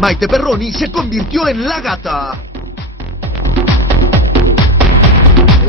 Maite Perroni se convirtió en la gata.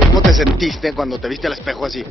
¿Cómo te sentiste cuando te viste al espejo así?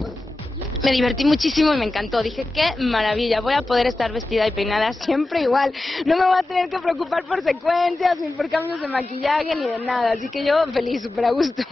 Me divertí muchísimo y me encantó. Dije, qué maravilla, voy a poder estar vestida y peinada siempre igual. No me voy a tener que preocupar por secuencias, ni por cambios de maquillaje, ni de nada. Así que yo feliz, súper a gusto.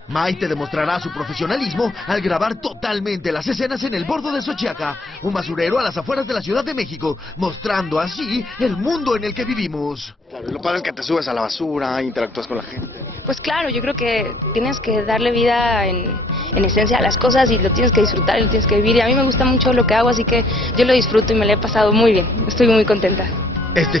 Maite demostrará su profesionalismo al grabar totalmente las escenas en el bordo de Xochiaca, un basurero a las afueras de la Ciudad de México, mostrando así el mundo en el que vivimos. Claro, lo padre es que te subes a la basura, interactúas con la gente. Pues claro, yo creo que tienes que darle vida en, en esencia a las cosas y lo tienes que disfrutar y lo tienes que vivir. Y a mí me gusta mucho lo que hago, así que yo lo disfruto y me lo he pasado muy bien. Estoy muy contenta. Este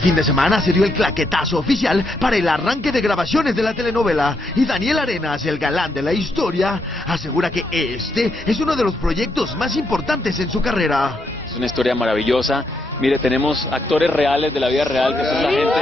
fin de semana se dio el claquetazo oficial para el arranque de grabaciones de la telenovela y Daniel Arenas, el galán de la historia, asegura que este es uno de los proyectos más importantes en su carrera. Es una historia maravillosa. Mire, tenemos actores reales de la vida real, que son la gente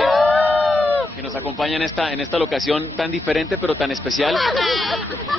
que nos acompaña en esta, en esta locación tan diferente pero tan especial.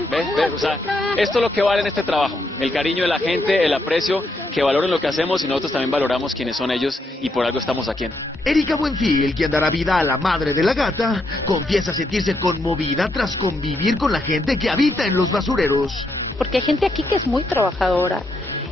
¿Ves? ¿Ves? O sea, esto es lo que vale en este trabajo. El cariño de la gente, el aprecio, que valoren lo que hacemos y nosotros también valoramos quiénes son ellos y por algo estamos aquí. Erika Buenfil, quien dará vida a la madre de la gata, confiesa sentirse conmovida tras convivir con la gente que habita en los basureros. Porque hay gente aquí que es muy trabajadora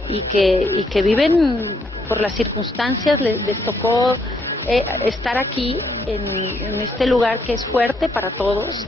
y que, y que viven por las circunstancias, les, les tocó eh, estar aquí en, en, este lugar que es fuerte para todos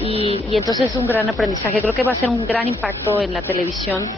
y, y, entonces es un gran aprendizaje. Creo que va a ser un gran impacto en la televisión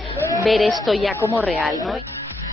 ver esto ya como real, ¿no?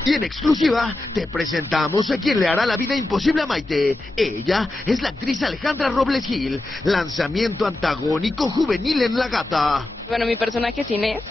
Y en exclusiva te presentamos a quien le hará la vida imposible a Maite. Ella es la actriz Alejandra Robles Gil, lanzamiento antagónico juvenil en La Gata. Bueno, mi personaje es Inés.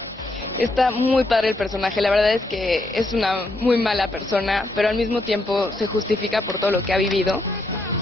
Está muy padre el personaje, la verdad es que es una muy mala persona, pero al mismo tiempo se justifica por todo lo que ha vivido.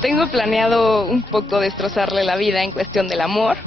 Tengo planeado un poco destrozarle la vida en cuestión del amor.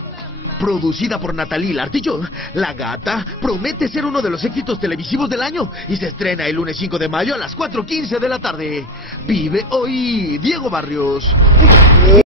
Producida por Natalie Lartillo, La Gata promete ser uno de los éxitos televisivos del año y se estrena el lunes 5 de mayo a las 4.15 de la tarde. Vive hoy Diego Barrios.